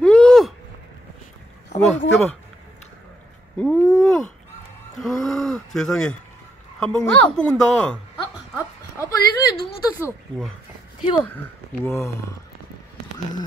우! 봐. 대박. 우! 세상에. 한방눈이 어! 뽕뽕 온다. 아, 아, 아빠 내 손에 눈 붙었어. 우와, 대박. 우와.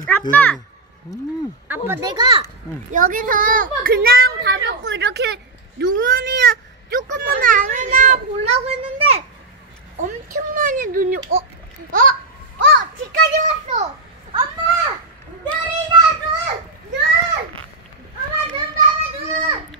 아빠. 음. 아빠 내가 응. 여기서 그냥 가볍고 이렇게 눈이 조금만 안에나 보려고 했는데 엄청 많이 눈이 어, 어, 어, 집까지 왔어. 엄마, 눈이다 눈, 눈. 엄마 눈 봐봐 눈.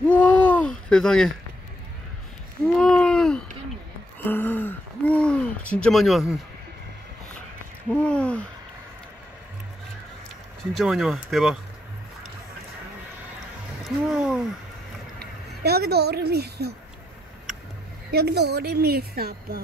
우와, 세상에. 우와. 우와, 진짜 많이 와. 우와. 진짜 많이 와. 대박. 우와. 여기도 얼음이 있어. 여기도 얼음이 있어, 아빠.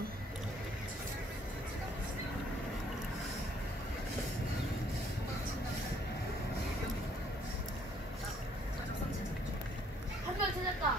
한명 찾았다.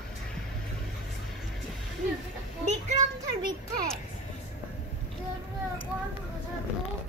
미끄럼틀 밑에. 그러고 한명 찾았고,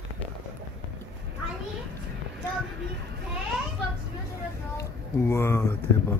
아니, 저기 밑에. 오빠 두명 찾았어. 우와, 대박.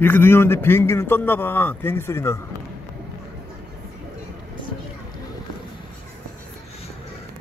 이렇게 눈이 오는데 비행기는 떴나봐. 비행기 소리 나.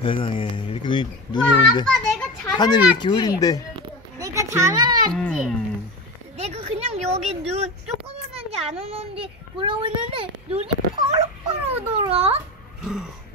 세상에, 이렇게 눈이, 눈이 오는데. 아빠 내가 잘 하늘이 이렇게? 흐린데. 내가 잘 알았지? 음. 내가 그냥 여기 눈 조금 오는지 안 오는지 보려고 했는데 눈이 펄펄 오더라.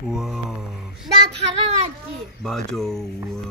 우와, 나잘 알았지? 맞아, 우와.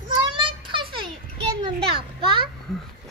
설마 탈 수 있겠는데 아빠?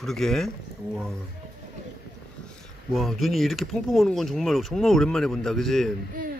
그러게. 우와. 와, 눈이 이렇게 펑펑 오는 건 정말, 정말 오랜만에 본다, 그지? 응.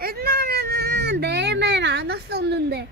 옛날에는 매일매일 안 왔었는데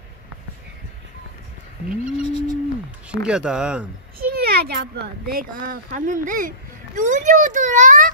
음, 신기하다. 신기하지 아빠 내가 봤는데 눈이 오더라.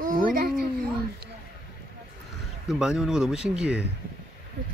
오, 나 음. 눈 많이 오는 거 너무 신기해. 보자.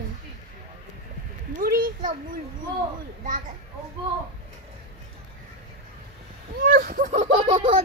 물이 있어 물, 물, 물. 나가. 어머.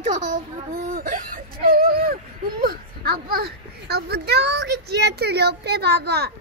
더부. 엄마, 아빠, 아빠 저기 지하철 옆에 봐봐.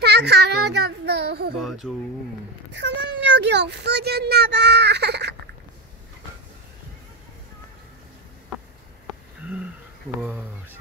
다 가려졌어. 맞아. 초능력이 없어졌나봐.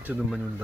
진짜 눈 많이 온다.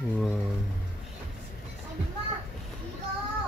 우와. 엄마, 이거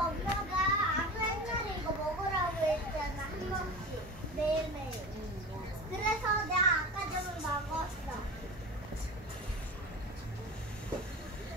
엄마가 아까 옛날에 이거 먹으라고 했잖아. 한 번씩. 매일매일. 그래서 내가 아까 전에 먹었어.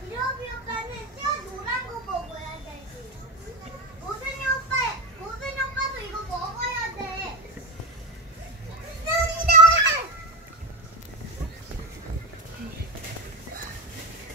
이러비 오빠는 저 노란 거 먹어야 되지. 모든이 오빠, 모든이 오빠도 이거 먹어야 돼. 눈이다!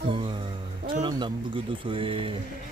우와, 천안 남부교도소에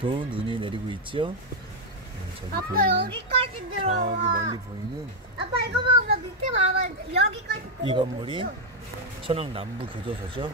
또 눈이 내리고 있죠? 네, 저기 아빠 보이는, 여기까지 저기 들어와. 멀리 보이는 아빠 이거 봐봐 밑에 봐봐 여기까지 이 건물이 천안남부교도소죠.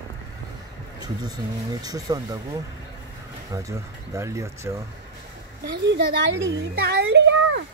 조두순이 출소한다고 아주 난리였죠. 난리다 난리 네. 난리야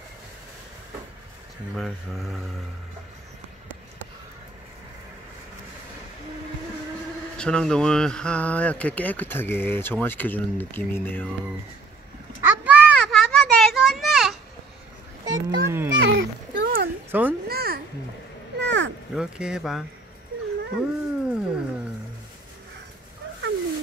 정말 아... 천왕동을 하얗게 깨끗하게 정화시켜주는 느낌이네요. 아빠 봐봐 내 손에 내 음. 손에 눈 손 눈, 눈. 이렇게 해봐. 우와.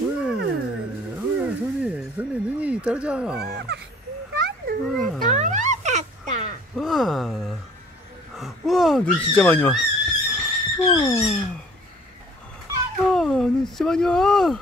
우와. 우와, 손에 손에 눈이 떨어져. 우와. 떨어졌다 우와. 우와, 눈 진짜 많이 와. 우와. 진짜 많이 와.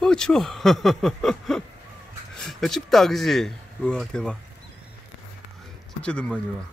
어, 추워. 야, 춥다, 그지? 우와, 대박. 진짜 눈 많이 와.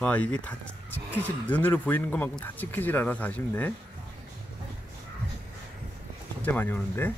와, 이게 다 찍히질, 눈으로 보이는 것만큼 다 찍히질 않아서 아쉽네. 진짜 많이 오는데?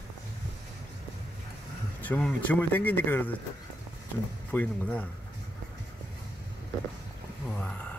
줌, 줌을 당기니까 그래도 좀 보이는구나. 와.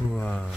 우와.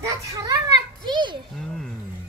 나 잘 알았지? 음.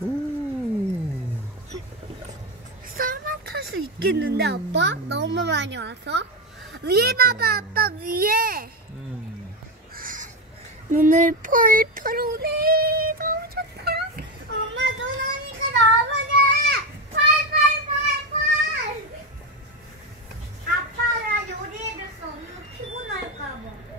오. 설마 탈수 있겠는데 아빠? 너무 많이 와서 위에 봐봐 아빠 위에 음. 눈을 펄펄 오네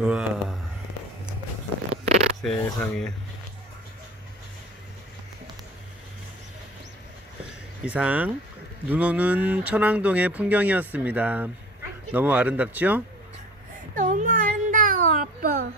우와. 세상에. 이상 눈 오는 천왕동의 풍경이었습니다. 너무 아름답죠? 너무 아름다워 아빠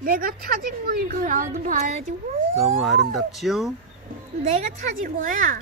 내가 찾은 거니까 나도 봐야지 후. 너무 아름답지요? 내가 찾은 거야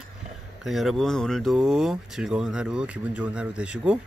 그럼 여러분 오늘도 즐거운 하루, 기분 좋은 하루 되시고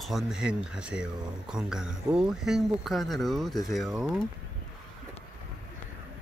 건행하세요. 건강하고 행복한 하루 되세요.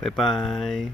바이바이.